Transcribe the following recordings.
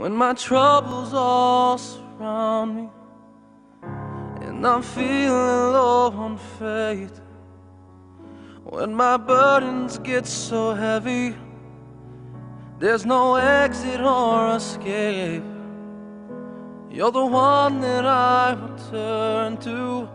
When my troubles all surround me And I'm feeling low on faith. When my burdens get so heavy There's no exit or escape. You're the one that I will turn to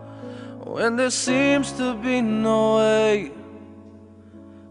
When there seems to be no way.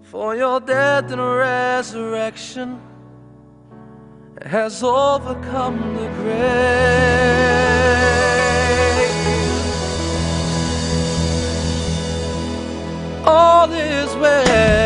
For your death and resurrection has overcome the grave. All is well.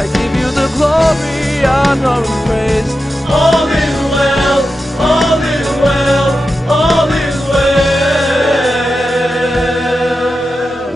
I give you the glory, honor, and praise. All is well, all is well, all is well.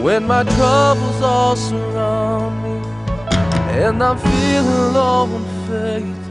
When my troubles all surround me, and I'm feeling low on faith.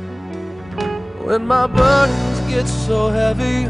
When my burdens get so heavy,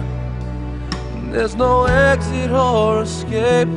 there's no exit or escape.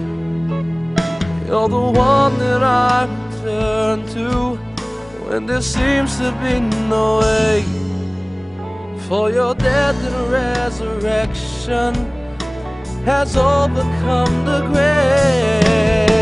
You're the one that I turn to when there seems to be no way. For your death and resurrection has overcome the grave.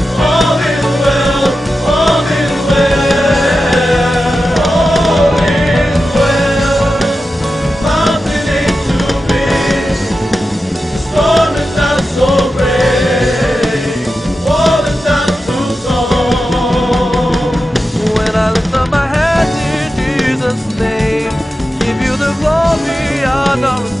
Jesus' name. Give you the glory, honor,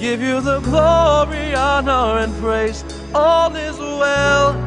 give you the glory, honor, and praise. All is well.